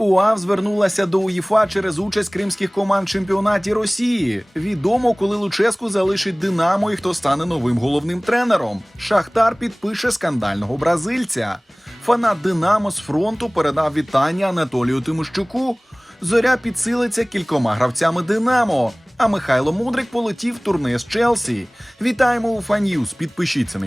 УАВ звернулася до УЄФА через участь кримських команд в чемпіонаті Росії. Відомо, коли Луческу залишить Динамо і хто стане новим головним тренером. Шахтар підпише скандального бразильця. Фанат Динамо з фронту передав вітання Анатолію Тимощуку. Зоря підсилиться кількома гравцями Динамо. А Михайло Мудрик полетів в турне з Челсі. Вітаємо у Фан'юз. Підпишіться на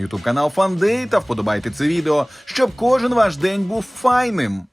ютуб канал Фандей та вподобайте це відео, щоб кожен ваш день був файним.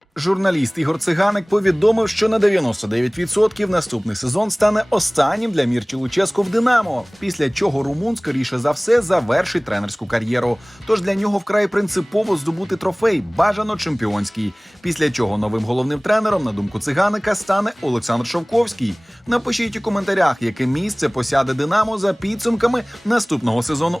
Журналіст Ігор Циганик повідомив, що на 99% наступний сезон стане останнім для Мірчі Луческо в Динамо. Після чого румун, скоріше за все, завершить тренерську кар'єру. Тож для нього вкрай принципово здобути трофей, бажано чемпіонський. Після чого новим головним тренером, на думку циганика, стане Олександр Шовковський. Напишіть у коментарях, яке місце посяде Динамо за підсумками наступного сезону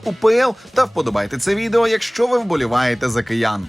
УПЛ, та вподобайте це відео, якщо ви вболіваєте за киян.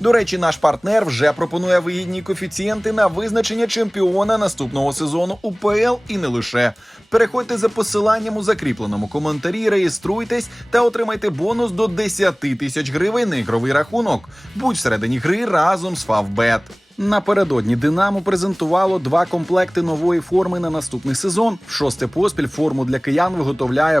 До речі, наш партнер вже пропонує вигідні коефіцієнти на визначення чемпіона наступного сезону УПЛ і не лише. Переходьте за посиланням у закріпленому коментарі, реєструйтесь та отримайте бонус до 10 тисяч гривень на ігровий рахунок. Будь всередині гри разом з Фавбет. Напередодні Динамо презентувало два комплекти нової форми на наступний сезон. В шосте поспіль форму для киян виготовляє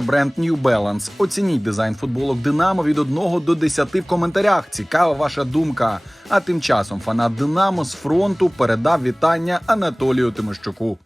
бренд New Balance. Оцініть дизайн футболок Динамо від 1 до 10 в коментарях. Цікава ваша думка. А тим часом фанат Динамо з фронту передав вітання Анатолію Тимощуку.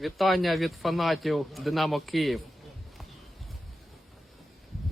Вітання від фанатів Динамо Київ.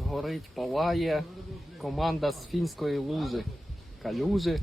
Горить, палає. Команда з фінської лужи. Калюжі.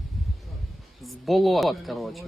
З болот, коротше.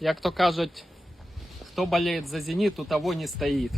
Як то кажуть, хто болеет за Зенит, у того не стоїть.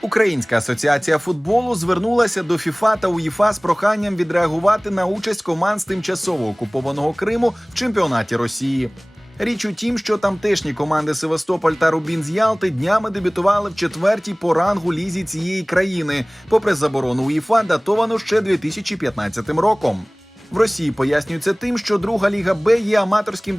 Українська асоціація футболу звернулася до ФІФА та УЄФА з проханням відреагувати на участь команд з тимчасово окупованого Криму в чемпіонаті Росії. Річ у тім, що тамтешні команди Севастополь та Рубін з Ялти днями дебютували в четвертій по рангу лізі цієї країни, попри заборону УЄФА, датовану ще 2015 роком. В Росії пояснюється тим, що друга ліга Б є аматорським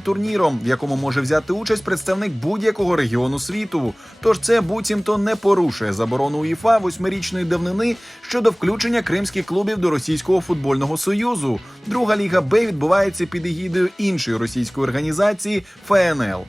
турніром, в якому може взяти участь представник будь-якого регіону світу. Тож це буцімто не порушує заборону УЄФА восьмирічної давнини щодо включення кримських клубів до російського футбольного союзу. Друга ліга Б відбувається під егідою іншої російської організації ФНЛ.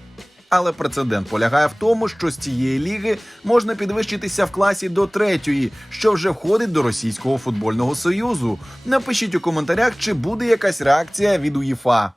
Але прецедент полягає в тому, що з цієї ліги можна підвищитися в класі до третьої, що вже входить до російського футбольного союзу. Напишіть у коментарях, чи буде якась реакція від УЄФА.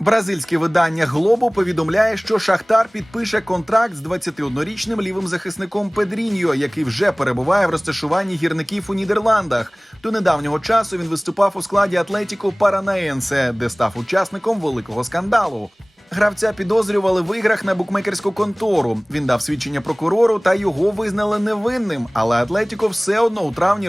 Бразильське видання Глобо повідомляє, що Шахтар підпише контракт з 21-річним лівим захисником Педріньо, який вже перебуває в розташуванні гірників у Нідерландах. До недавнього часу він виступав у складі Атлетіко Паранаенсе, де став учасником великого скандалу. Гравця підозрювали в іграх на букмекерську контору. Він дав свідчення прокурору та його визнали невинним. Але Атлетіко все одно у травні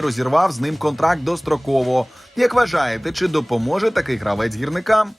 розірвав з ним контракт достроково. Як вважаєте, чи допоможе такий гравець гірникам?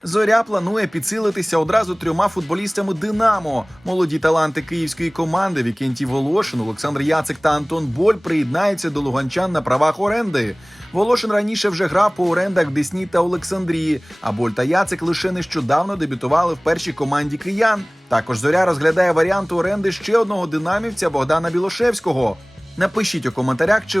Зоря планує підсилитися одразу трьома футболістами Динамо. Молоді таланти київської команди Вікентій Волошин, Олександр Яцик та Антон Боль приєднаються до луганчан на правах оренди. Волошин раніше вже грав по орендах в та Олександрії. А Боль та Яцик лише нещодавно дебютували в першій команді киян. Також зоря розглядає варіант оренди ще одного динамівця Богдана Білошевського. Напишіть у коментарях, чи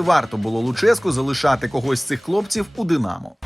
варто було Луческу залишати когось з цих хлопців у Динамо.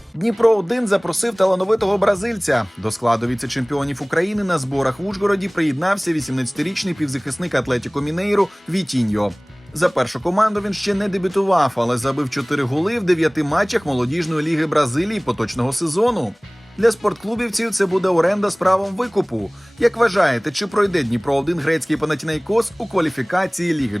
Дніпро 1 запросив талановитого бразильця. До складу віце-чемпіонів України на зборах в Ужгороді приєднався 18-річний півзахисник Атлетіко Мінейру Вітіньо. За першу команду він ще не дебютував, але забив 4 голи в 9 матчах молодіжної ліги Бразилії поточного сезону. Для спортклубівців це буде оренда з правом викупу. Як вважаєте, чи пройде Дніпро 1 грецький панатінейкос у кваліфікації Ліги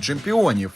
Чемпіонів?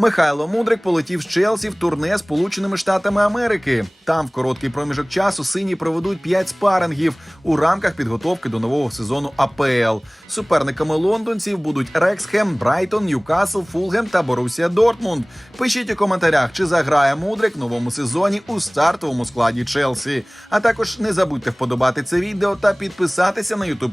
Михайло Мудрик полетів з Челсі в турне Сполученими Штатами Америки. Там в короткий проміжок часу сині проведуть 5 спарингів у рамках підготовки до нового сезону АПЛ. Суперниками лондонців будуть Рексхем, Брайтон, Ньюкасл, Фулгем та Борусія Дортмунд. Пишіть у коментарях, чи заграє Мудрик в новому сезоні у стартовому складі Челсі. А також не забудьте вподобати це відео та підписатися на ютуб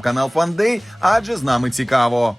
канал Фандей, адже з нами цікаво.